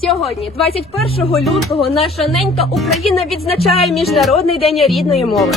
Сьогодні, 21 лютого, наша ненька Україна відзначає Міжнародний день рідної мови.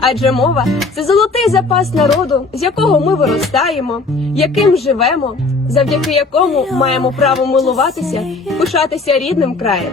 Адже мова це золотий запас народу, з якого ми виростаємо, яким живемо, завдяки якому маємо право милуватися пишатися рідним краєм.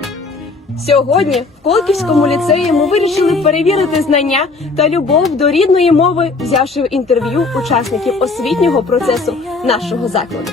Сьогодні в Колківському ліцеї ми вирішили перевірити знання та любов до рідної мови, взявши інтерв'ю учасників освітнього процесу нашого закладу.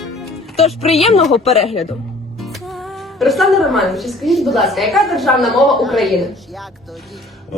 Тож приємного перегляду! Руслане Романовичу, скажіть, будь ласка, яка державна мова України? Е,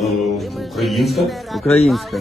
українська. Українська.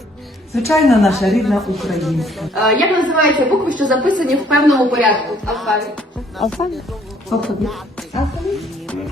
Звичайно, наша рідна українська. Е, як називаються букви, що записані в певному порядку? Алфавіт. Алфавіт. Алфавіт.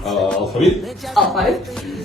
Е, алфавіт. Алфавіт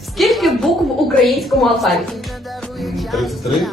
Скільки букв в українському алфавіті? М, 33.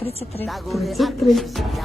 33. 33.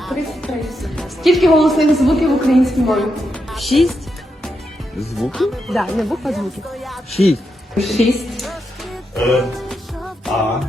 33. Скільки голосних звуків в українській мові? 6. Звуки? Да, не буква звуки. Шість. Шість. Е. А.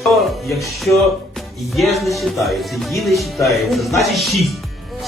Що, Якщо є не вважається, «ї» не вважається, значить шість.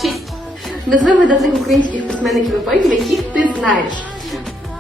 Шість. Назви видатних українських письменників і поетів, яких ти знаєш.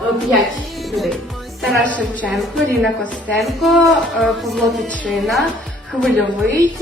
Е, П'ять людей. Тарас Шевченко, Ріна Костенко, е, Павло Тичина, Хвильовий,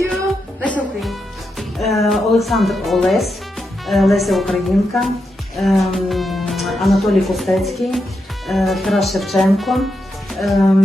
Леся Українка. Е, Олександр Олесь, е, Леся Українка, ем, Анатолій Костецький, е, Тарас Шевченко, ем,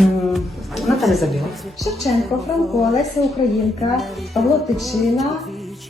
Наталя Забіла. Шевченко, Франко, Леся Українка, Павло Тичина.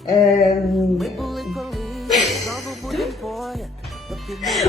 ем,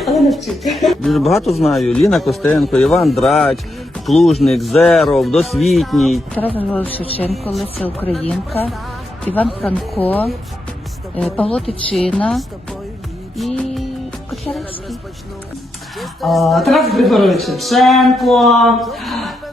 Але не вчити. Дуже багато знаю. Ліна Костенко, Іван Драч, Плужник, Зеров, Досвітній. Тарас Шевченко, Леся Українка, Іван Франко, е, Павло Тичина і Котляревський. А, Тарас Григорович Шевченко,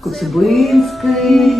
Коцюбинський,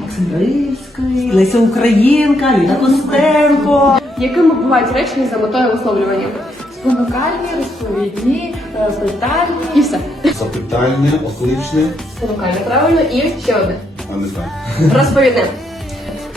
Максим Рильський, Леся Українка, Ліна Костенко. Якими бувають речення за метою висловлювання? Спонукальні, розповідні, е, питальні. І все. Запитальне, окличне. Спонукальне, правильно, і ще одне. А не знаю. Розповідне.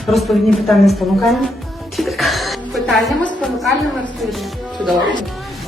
Розповідні питання спонукальні. Питальними, спонукальними, розповідними. Чудово.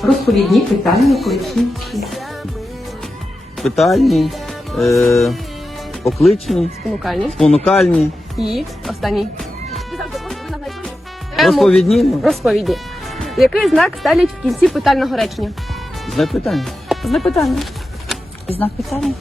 Розповідні питання колишні. Питальні, е, окличні, Спонукальні. спонукальні, І останній. розповідні. ну, Розповідні. Який знак ставлять в кінці питального речення? Знак питання. Знак питання. Знак питання?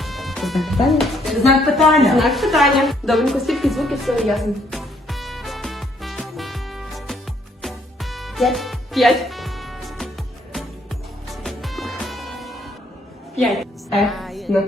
Знак питання. Знак питання. Добренько, скільки звуків все ясно? П'ять. П'ять. П'ять. Е. На.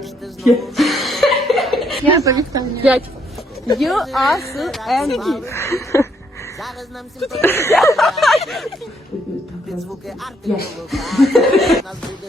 П'ять. Я повідомлю. П'ять. Ю, А, С, Н, І.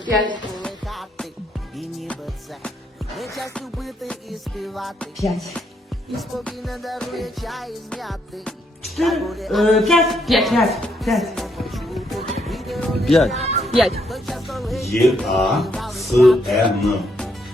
П'ять. П'ять. Е, П'ять. П'ять. П'ять. П'ять. П'ять. П'ять. Є А, С, Н.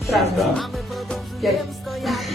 Да? П'ять.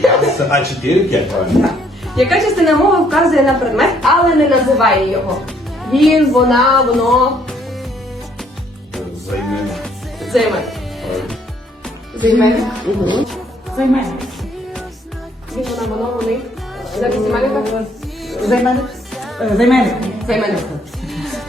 Я С, А, 4, 5, правильно? Яка частина мови вказує на предмет, але не називає його? Він, вона, воно, Е, Займенник. займе. Займенник. Займенник. Він, вона, воно, вони. Замість іменника? Займенник. Е, Займенник. Займенник.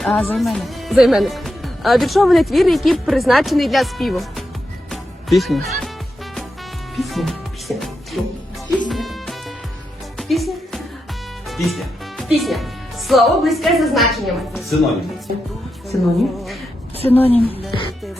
А, займенник. Займенник. А Віршований твір, який призначений для співу. Пісня. Пісня. Пісня. Пісня? Пісня. Пісня. Слово близьке за значеннями. Синонім. Синонім. Синонім.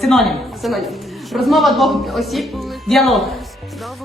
Синонім. Синонім. Розмова двох осіб. Діалог.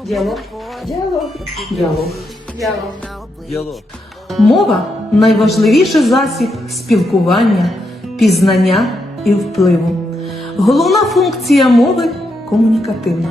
Діалог. Діалог. Діалог. Діалог. Діалог. Мова найважливіший засіб спілкування, пізнання і впливу. Головна функція мови комунікативна.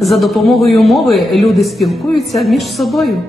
За допомогою мови люди спілкуються між собою.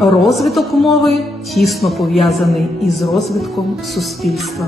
Розвиток мови тісно пов'язаний із розвитком суспільства.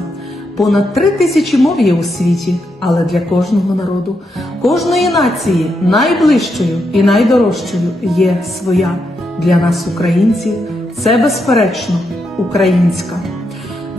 Понад три тисячі мов є у світі, але для кожного народу, кожної нації найближчою і найдорожчою є своя. Для нас, українців, це безперечно українська.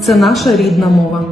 Це наша рідна мова.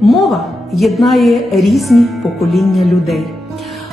Мова єднає різні покоління людей.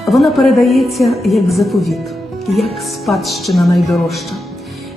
Вона передається як заповіт, як спадщина найдорожча.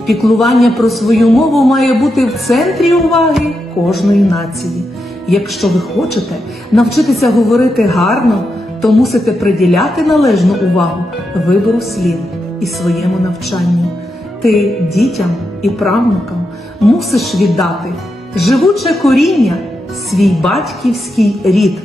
Піклування про свою мову має бути в центрі уваги кожної нації. Якщо ви хочете навчитися говорити гарно, то мусите приділяти належну увагу вибору слів і своєму навчанню. Ти дітям і правнукам мусиш віддати живуче коріння, свій батьківський рід.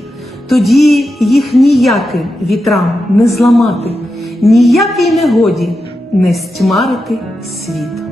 Тоді їх ніяким вітрам не зламати, ніякій негоді не стьмарити світ.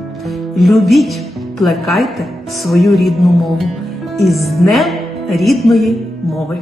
Любіть, плекайте свою рідну мову із Днем рідної мови.